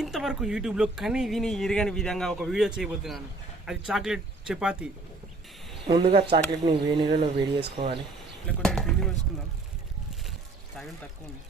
ఇంతవరకు యూట్యూబ్లో కని విని ఎరగని విధంగా ఒక వీడియో చేయబోతున్నాను. అది చాక్లెట్ చపాతి. ముందుగా చాక్లెట్ని వేడి నీళ్ళలో వేడి చేసుకోవాలి. ఇలా కొంచెం పిండి వేసుకుందాం. చాక్లెట్ తక్కువ ఉంది.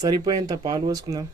సరిపోయేంత పాలు పోసుకుందాం.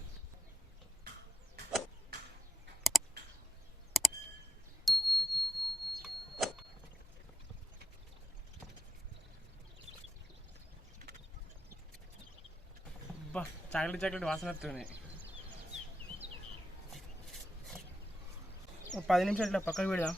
అబ్బా చాక్లెట్ చాక్లెట్ వాసన వస్తుంది. పది నిమిషాలు ఇట్లా పక్కకు పెడదాం.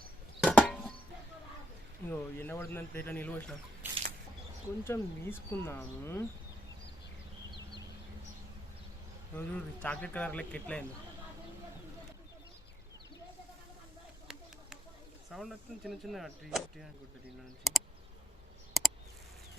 ఇంకో ఎండ పడుతుందని ప్లేట్లో నిల్వ వచ్చిన కొంచెం తీసుకుందాము. రోజు చాక్లెట్ కలర్ లెక్క ఎట్లయింది సౌండ్ వస్తుంది చిన్న చిన్న ట్రీ ట్రీ అనుకుంటుంది ఇంట్లో నుంచి.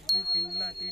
ఇది పిండిలా టీ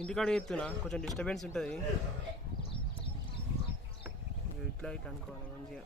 ఇంటికాడ ఎత్తునా కొంచెం డిస్టర్బెన్స్ ఉంటుంది. ఇట్లా ఇట్లా అనుకోవాలి మంచిగా.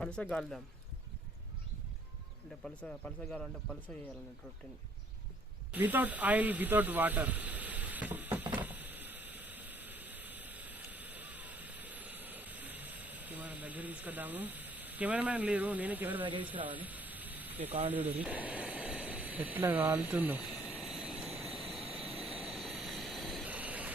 పలుస గాలిదాం. అంటే పలుస పలుస గాలంటే పలుస చేయాలన్నట్టు రొట్టెని without oil without water camera దగ్గర తీసుకొద్దాము. కెమెరామ్యాన్ లేరు నేనే కెమెరా దగ్గర తీసుకురావాలి. ఇక కావాలి ఎట్లా కాలుతుందో.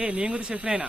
ఏ నేను కూడా చెప్పినైనా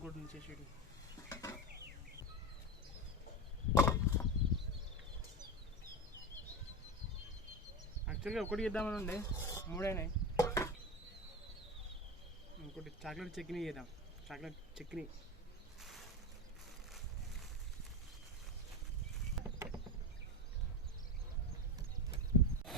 ఇంకోటి చేసేది యాక్చువల్గా ఒకటి ఇద్దామని ఉండే మూడైనాయి. ఇంకోటి చాక్లెట్ చట్నీ చేద్దాం. చాక్లెట్ చట్నీ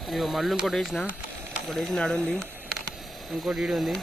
ఇదిగో మళ్ళీ ఇంకోటి వేసిన. ఇంకోటి వేసిన ఆడుంది ఇంకోటి ఈడు ఉంది.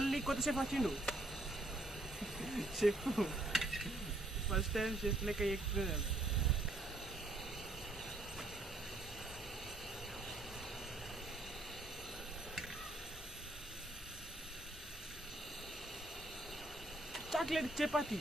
మళ్ళీ కొత్త షెఫ్ వచ్చిండు షెఫ్ ఫస్ట్ టైం షెఫ్ లెక్క ఎక్కుతున్నాడు చాక్లెట్ చపాతి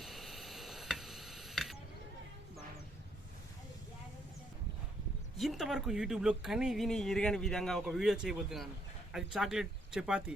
ఇంతవరకు యూట్యూబ్లో కనీ విని ఎరగని విధంగా ఒక వీడియో చేయబోతున్నాను. అది చాక్లెట్ చపాతి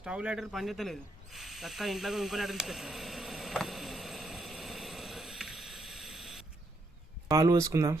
స్టవ్ లైటర్ పనిచేస్తలేదు చక్క ఇంట్లో ఇంకో లైటర్ తీసుకొచ్చా. పాలు పోసుకుందాం.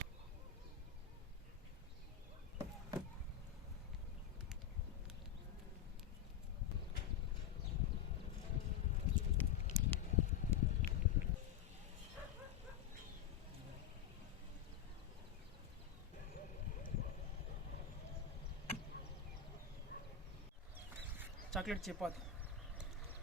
Chocolate chapati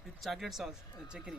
with chocolate sauce చక్కెర.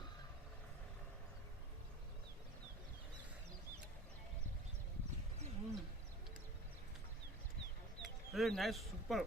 Nice super.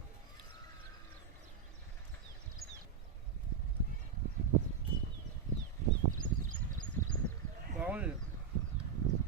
బాగుంది.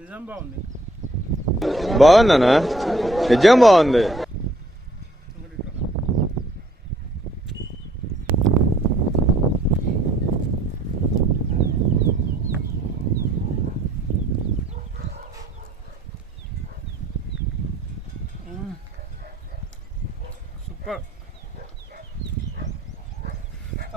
నిజం బాగుంది. బాగుందనా నిజం బాగుంది.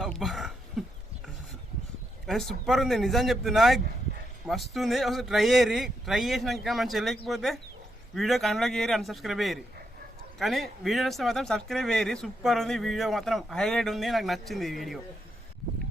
అబ్బా. సూపర్ ఉంది నిజం చెప్తున్నా. మస్తు ఉంది. ఒకసారి ట్రై చేయరి ట్రై చేసినాక మంచి వెళ్ళకపోతే వీడియో కన్లోకి చేయరి అన్సబ్స్క్రైబ్ చేయరి కానీ వీడియో వస్తే మాత్రం సబ్స్క్రైబ్ చేయరి సూపర్ ఉంది. వీడియో మాత్రం హైలైట్ ఉంది. నాకు నచ్చింది వీడియో.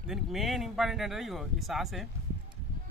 దీనికి మెయిన్ ఇంపార్టెంట్ అంటే ఇగో ఈ సాసే.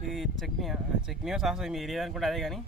ఈ చట్నీ చట్నీ సాస్ మీ ఏరియా అనుకుంటే అదే కానీ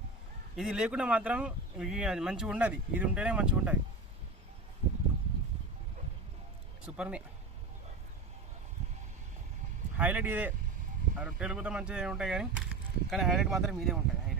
ఇది లేకుండా మాత్రం మంచిగా ఉండదు. ఇది ఉంటేనే మంచిగా ఉంటుంది. సూపర్నే హైలైట్ ఇదే. తెలుగుతో మంచిగా ఉంటాయి కానీ కానీ హైలైట్ మాత్రం ఇదే ఉంటాయి.